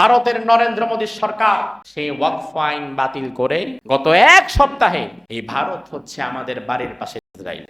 ভারতের নরেন্দ্র মোদী সরকার। সেই ওয়াকফ আইন বাতিল করে গত এক সপ্তাহে এই ভারত হচ্ছে আমাদের বাড়ির পাশে ইসরায়েল।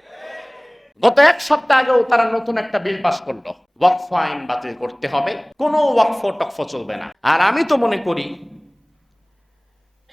গত এক সপ্তাহ আগেও তারা নতুন একটা বিল পাস করল। ওয়াকফ আইন বাতিল করতে হবে, কোনো ওয়াকফ টকফ চলবে না। আর আমি তো মনে করি,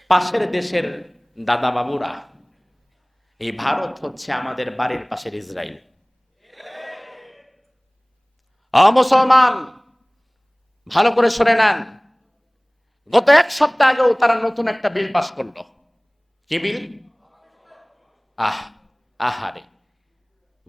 পাশের দেশের দাদা বাবুরা এই ভারত হচ্ছে আমাদের বাড়ির পাশের ইসরায়েল। মুসলমান, ভালো করে শুনে নেন। গত এক সপ্তাহ আগেও তারা নতুন একটা বিল পাস করল। কি বিল? আহ, আহারে।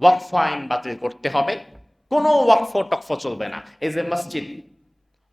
ওয়াকফ আইন বাতিল করতে হবে। কোনো ওয়াকফ টকফ চলবে না। এই যে মসজিদ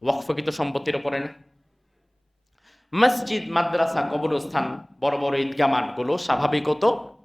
ওয়াকফকৃত সম্পত্তির উপরে না? মসজিদ, মাদ্রাসা, কবরস্থান, বড় বড় ঈদগা মাঠগুলো স্বাভাবিকত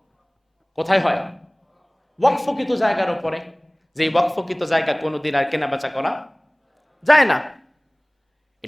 কোথায় হয়? ওয়াকফকৃত জায়গার উপরে যে ওয়াকফকৃত জায়গা কোনোদিন আর কেনা বেচা করা যায় না।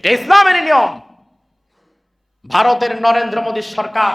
এটা ইসলামের নিয়ম। ভারতের নরেন্দ্র মোদী সরকার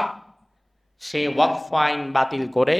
সেই ওয়াকফ আইন বাতিল করে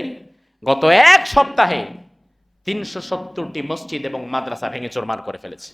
গত এক সপ্তাহে তিনশো সত্তরটি মসজিদ এবং মাদ্রাসা ভেঙে চোরমার করে ফেলেছে।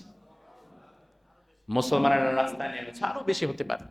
মুসলমানেরা রাস্তায় নেমেছে, আরও বেশি হতে পারে।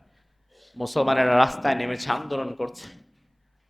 মুসলমানেরা রাস্তায় নেমেছে, আন্দোলন করছে।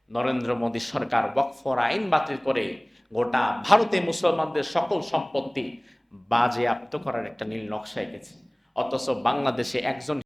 নরেন্দ্র মোদী সরকার ওয়াকফর আইন বাতিল করে গোটা ভারতে মুসলমানদের সকল সম্পত্তি বাজেয়াপ্ত করার একটা নীল নকশা এঁকেছে। অথচ বাংলাদেশে একজন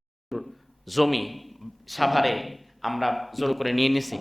জমি সাভারে আমরা জোর করে নিয়ে নিছি।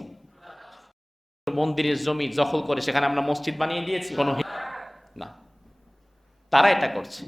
মন্দিরের জমি দখল করে সেখানে আমরা মসজিদ বানিয়ে দিয়েছি। কোনো না। তারা এটা করছে।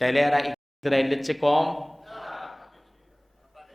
তাইলে এরা ইসরায়েলের চেয়ে কম।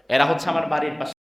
এরা হচ্ছে আমার বাড়ির পাশে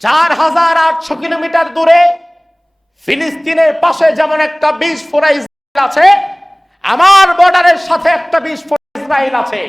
চার হাজার আটশো কিলোমিটার দূরে ফিলিস্তিনের পাশে যেমন একটা বিষ ফোরা আছে আমার বর্ডারের সাথে একটা বিষ ফোরা ইসরায়েল আছে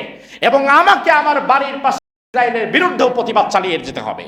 এবং আমাকে আমার বাড়ির পাশে ইসরায়েলের বিরুদ্ধেও প্রতিবাদ চালিয়ে যেতে হবে।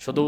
শুধু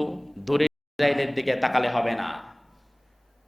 দূরে ইসরায়েলের দিকে তাকালে হবে না,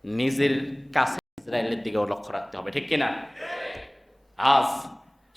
নিজের কাছে ইসরায়েলের দিকেও লক্ষ্য রাখতে হবে, ঠিক কিনা? আজ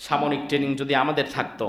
সামরিক ট্রেনিং যদি আমাদের থাকতো,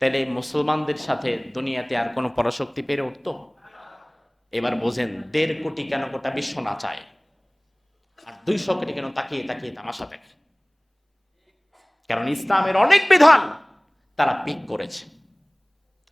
তাহলে মুসলমানদের সাথে দুনিয়াতে আর কোনো পরাশক্তি পেরে উঠতো? এবার বোঝেন, দেড় কোটি কেন গোটা বিশ্ব না চায়? আর দুইশো কোটি কেন তাকিয়ে তাকিয়ে তামাশা দেখে। কারণ ইসলামের অনেক বিধান তারা পিক করেছে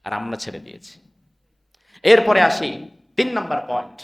আর আমরা ছেড়ে দিয়েছি। এরপরে আসি তিন নম্বর পয়েন্ট।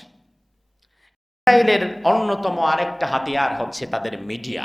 ইসরায়েলের অন্যতম আরেকটা হাতিয়ার হচ্ছে তাদের মিডিয়া।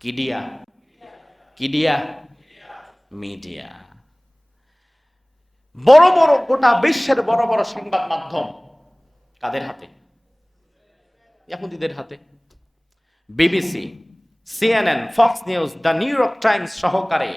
কিডিয়া কিডিয়া মিডিয়া। বড় বড় গোটা বিশ্বের বড় বড় সংবাদ মাধ্যম কাদের হাতে? ইহুদিদের হাতে। BBC, CNN, Fox News, the New York Times সহকারে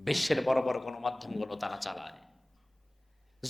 বিশ্বের বড় বড় গণমাধ্যমগুলো তারা চালায়।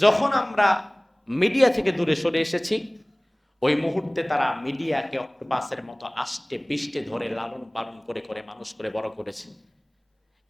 যখন আমরা মিডিয়া থেকে দূরে সরে এসেছি, ওই মুহূর্তে তারা মিডিয়াকে অক্টোপাসের মতো আষ্টে পিষ্টে ধরে লালন পালন করে করে মানুষ করে বড় করেছে।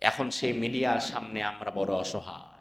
এখন সেই মিডিয়ার সামনে আমরা বড় অসহায়।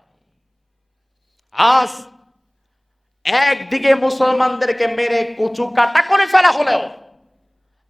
আজ একদিকে মুসলমানদেরকে মেরে কচু কাটা করে ফেলা হলেও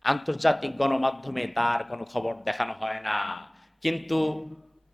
আন্তর্জাতিক গণমাধ্যমে তার কোনো খবর দেখানো হয় না। কিন্তু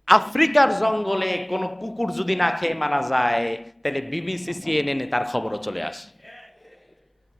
আফ্রিকার জঙ্গলে কোনো কুকুর যদি না খেয়ে মারা যায়, তাহলে বিবিসি, সিএনএন তার খবরও চলে আসে।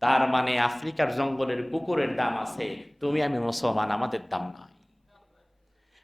তার মানে আফ্রিকার জঙ্গলের কুকুরের দাম আছে, তুমি আমি মুসলমান, আমাদের দাম নাই।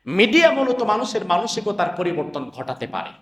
মিডিয়া মূলত মানুষের মানসিকতার পরিবর্তন ঘটাতে পারে।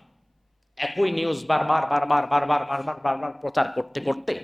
একই নিউজ বারবার বারবার বারবার বারবার বারবার প্রচার করতে করতে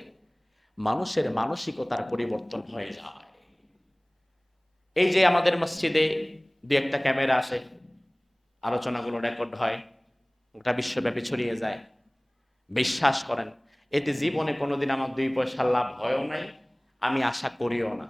মানুষের মানসিকতার পরিবর্তন হয়ে যায়। এই যে আমাদের মসজিদে দু একটা ক্যামেরা আসে আলোচনাগুলো রেকর্ড হয় ওটা বিশ্বব্যাপী ছড়িয়ে যায়। বিশ্বাস করেন, এতে জীবনে কোনোদিন আমার দুই পয়সা লাভ হয়ও নাই, আমি আশা করিও না।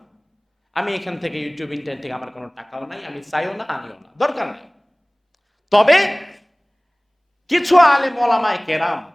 আমি এখান থেকে ইউটিউব ইন্টারনেট থেকে আমার কোনো টাকাও নাই, আমি চাইও না, আনিও না, দরকার নেই। তবে কিছু আলে মলামায় কেরাম,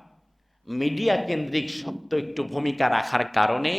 মিডিয়া কেন্দ্রিক শক্ত একটু ভূমিকা রাখার কারণে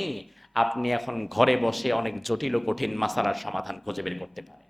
আপনি এখন ঘরে বসে অনেক জটিল ও কঠিন মাসালার সমাধান খুঁজে বের করতে পারেন।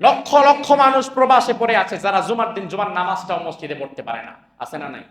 লক্ষ লক্ষ মানুষ প্রবাসে পড়ে আছে যারা জুমার দিন জুমার নামাজটাও মসজিদে পড়তে পারে না। আছে না নাই?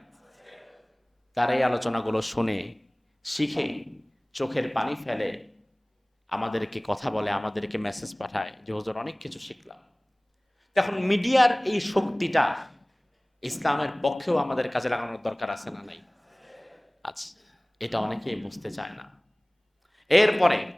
তারা এই আলোচনাগুলো শুনে, শিখে, চোখের পানি ফেলে আমাদেরকে কথা বলে, আমাদেরকে মেসেজ পাঠায় যে, হুজুর, অনেক কিছু শিখলাম। এখন মিডিয়ার এই শক্তিটা ইসলামের পক্ষেও আমাদের কাজে লাগানোর দরকার আছে না নাই? আচ্ছা এটা অনেকেই বুঝতে চায় না। এরপরে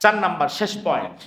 চার নাম্বার, শেষ পয়েন্ট।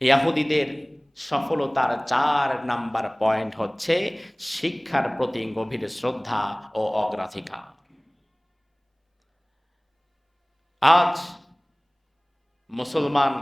ইয়াহুদিদের সফলতার চার নাম্বার পয়েন্ট হচ্ছে শিক্ষার প্রতি গভীর শ্রদ্ধা ও অগ্রাধিকার। আজ মুসলমান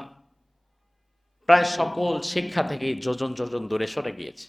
প্রায় সকল শিক্ষা থেকে যোজন যোজন দূরে সরে গিয়েছে।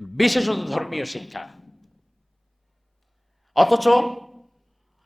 বিশেষত ধর্মীয় শিক্ষা। অথচ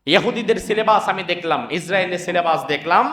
ইহুদিদের সিলেবাস আমি দেখলাম, ইসরায়েলের সিলেবাস দেখলাম,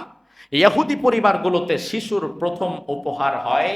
ইহুদি পরিবারগুলোতে শিশুর প্রথম উপহার হয়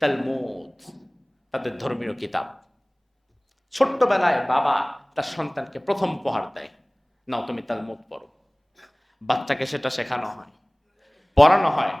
তালমুদ, তাদের ধর্মীয় কিতাব। ছোট্টবেলায় বাবা তার সন্তানকে প্রথম উপহার দেয়, নাও তুমি তালমুদ পড়ো। বাচ্চাকে সেটা শেখানো হয়, পড়ানো হয়।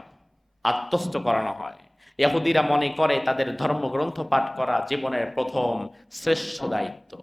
আত্মস্থ করানো হয়। ইহুদিরা মনে করে তাদের ধর্মগ্রন্থ পাঠ করা জীবনের প্রথম শ্রেষ্ঠ দায়িত্ব।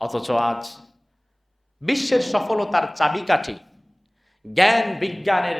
অথচ আজ বিশ্বের সফলতার চাবিকাঠি, জ্ঞান, বিজ্ঞানের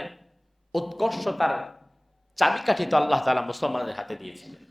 উৎকর্ষতার চাবিকাঠি তো আল্লাহ তালা মুসলমানদের হাতে দিয়েছিলেন।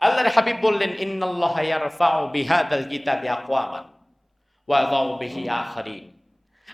আল্লাহর হাবিব বললেন, ইন্নাল্লাহ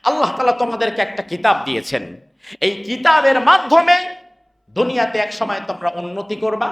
আল্লাহ তাআলা তোমাদেরকে একটা কিতাব দিয়েছেন এই কিতাবের মাধ্যমে দুনিয়াতে এক সময় তোমরা উন্নতি করবা,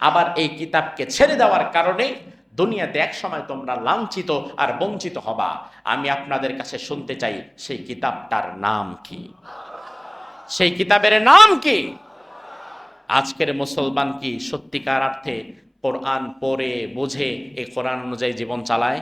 আবার এই কিতাবকে ছেড়ে দেওয়ার কারণে দুনিয়াতে এক সময় তোমরা লাঞ্ছিত আর বঞ্চিত হবা। আমি আপনাদের কাছে শুনতে চাই, সেই কিতাবটার নাম কি? সেই কিতাবের নাম কি? আজকের মুসলমান কি সত্যিকার অর্থে কোরআন পড়ে, বোঝে, এই কোরআন অনুযায়ী জীবন চালায়?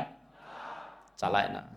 চালায় না।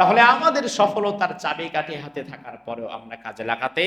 তাহলে আমাদের সফলতার চাবিকাঠি হাতে থাকার পরেও আমরা কাজে লাগাতে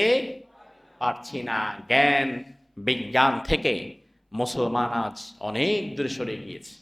পারছি না। জ্ঞান, বিজ্ঞান থেকে মুসলমান আজ অনেক দূরে সরে গিয়েছে।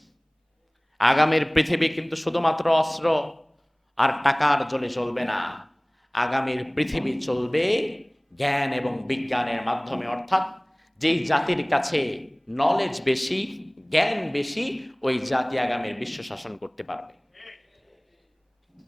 আগামীর পৃথিবী কিন্তু শুধুমাত্র অস্ত্র আর টাকার জলে চলবে না। আগামীর পৃথিবী চলবে জ্ঞান এবং বিজ্ঞানের মাধ্যমে। অর্থাৎ যেই জাতির কাছে নলেজ বেশি, জ্ঞান বেশি, ওই জাতি আগামীর বিশ্ব শাসন করতে পারবে।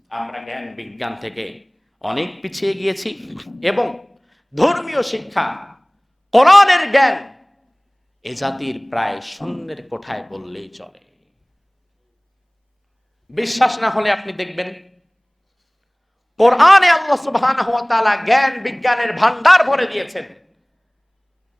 আমরা জ্ঞান, বিজ্ঞান থেকে অনেক পিছিয়ে গিয়েছি এবং ধর্মীয় শিক্ষা, কোরআনের জ্ঞান এ জাতির প্রায় শূন্যের কোঠায় বললেই চলে। বিশ্বাস না হলে আপনি দেখবেন, কোরআনে আল্লাহ তাআলা জ্ঞান, বিজ্ঞানের ভান্ডার ভরে দিয়েছেন।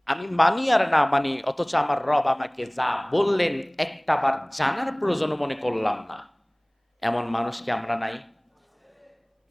আমি মানি আর না মানি, অথচ আমার রব আমাকে যা বললেন একটা বার জানার প্রয়োজন মনে করলাম না। এমন মানুষকে আমরা নাই?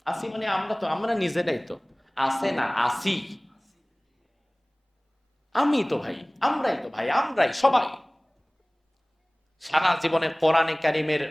আসি মানে আমরা তো, আমরা নিজেরাই তো। আসে না আসি? আমি তো ভাই, আমরাই তো ভাই, আমরাই সবাই। সারা জীবনে কোরআনে কারিমের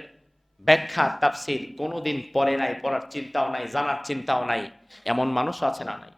ব্যাখ্যা, তাফসির কোনোদিন পড়ে নাই, পড়ার চিন্তাও নাই, জানার চিন্তাও নাই। এমন মানুষ আছে না নাই?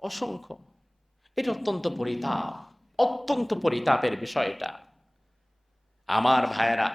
অসংখ্য। এটা অত্যন্ত পরিতাপ, অত্যন্ত পরিতাপের বিষয় এটা। আমার ভাইয়েরা,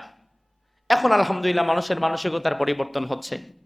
এখন আলহামদুলিল্লাহ মানুষের মানসিকতার পরিবর্তন হচ্ছে।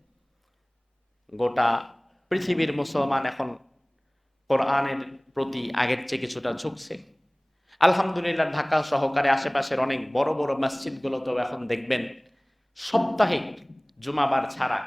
গোটা পৃথিবীর মুসলমান এখন কোরআনের প্রতি আগের চেয়ে কিছুটা ঝুঁকছে। আলহামদুলিল্লাহ, ঢাকা সহকারে আশেপাশের অনেক বড় বড় মসজিদগুলোতেও এখন দেখবেন সাপ্তাহিক জুমাবার ছাড়া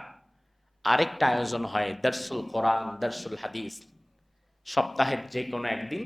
আরেকটা আয়োজন হয় দর্সুল কোরআন, দর্সুল হাদিস। সপ্তাহের যে কোনো একদিন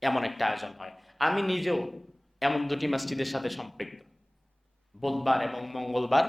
এমন একটা আয়োজন হয়। আমি নিজেও এমন দুটি মসজিদের সাথে সম্পৃক্ত। বুধবার এবং মঙ্গলবার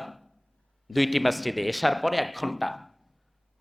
দুইটি মসজিদে এসার পরে এক ঘণ্টা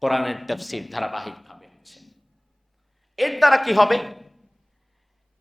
কোরআনের তফসির ধারাবাহিকভাবে হচ্ছে। এর দ্বারা কি হবে?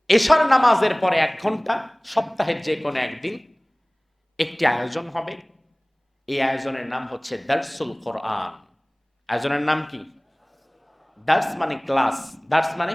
এশার নামাজের পরে এক ঘণ্টা, সপ্তাহের যে কোনো একদিন একটি আয়োজন হবে। এই আয়োজনের নাম হচ্ছে দার্সুল কোরআন। আয়োজনের নাম কি? দার্স মানে ক্লাস। দার্স মানে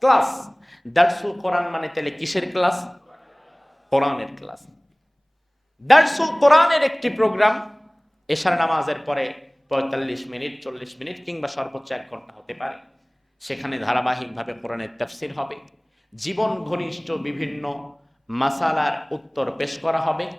ক্লাস। দার্সুল কোরআন মানে তাহলে কিসের ক্লাস? কোরআনের ক্লাস। দার্সুল কোরআনের একটি প্রোগ্রাম এশার নামাজের পরে পঁয়তাল্লিশ মিনিট, চল্লিশ মিনিট কিংবা সর্বোচ্চ এক ঘণ্টা হতে পারে। সেখানে ধারাবাহিকভাবে কোরআনের তাফসির হবে। জীবন ঘনিষ্ঠ বিভিন্ন মাসালার উত্তর পেশ করা হবে।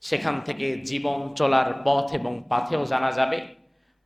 সেখান থেকে জীবন চলার পথ এবং পাথেও জানা যাবে।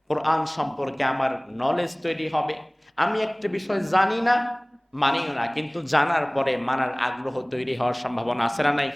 কোরআন সম্পর্কে আমার নলেজ তৈরি হবে। আমি একটা বিষয় জানি না, মানিও না, কিন্তু জানার পরে মানার আগ্রহ তৈরি হওয়ার সম্ভাবনা আছে না নাই?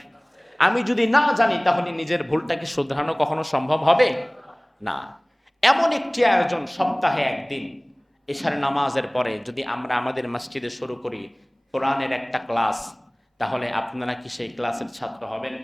আমি যদি না জানি, তাহলে নিজের ভুলটাকে শুধরানো কখনো সম্ভব হবে? না। এমন একটি আয়োজন সপ্তাহে একদিন, এশার নামাজের পরে যদি আমরা আমাদের মসজিদে শুরু করি, কোরআনের একটা ক্লাস, তাহলে আপনারা কি সেই ক্লাসের ছাত্র হবেন?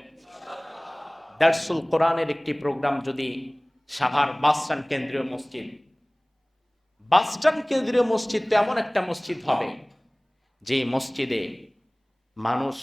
দার্সুল কোরআনের একটি প্রোগ্রাম যদি সাভার বাসস্ট্যান্ড কেন্দ্রীয় মসজিদ বাসস্ট্যান্ড কেন্দ্রীয় মসজিদ তো এমন একটা মসজিদ হবে, যে মসজিদে মানুষ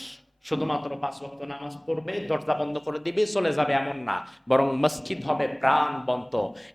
শুধুমাত্র পাঁচ ওয়াক্ত নামাজ পড়বে, দরজা বন্ধ করে দিবে, চলে যাবে এমন না। বরং মসজিদ হবে প্রাণবন্ত।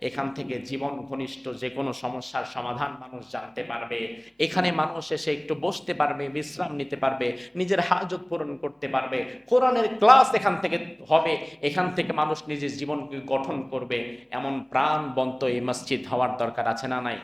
এখান থেকে জীবন ঘনিষ্ঠ যে কোনো সমস্যার সমাধান মানুষ জানতে পারবে। এখানে মানুষ এসে একটু বসতে পারবে, বিশ্রাম নিতে পারবে, নিজের হাজত পূরণ করতে পারবে। কোরআনের ক্লাস এখান থেকে হবে, এখান থেকে মানুষ নিজের জীবনকে গঠন করবে। এমন প্রাণবন্ত এই মসজিদ হওয়ার দরকার আছে না নাই?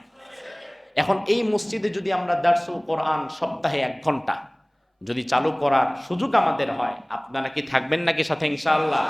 এখন এই মসজিদে যদি আমরা দার্সুল কোরআন সপ্তাহে এক ঘণ্টা যদি চালু করার সুযোগ আমাদের হয় আপনারা কি থাকবেন নাকি সাথে ইনশাআল্লাহ?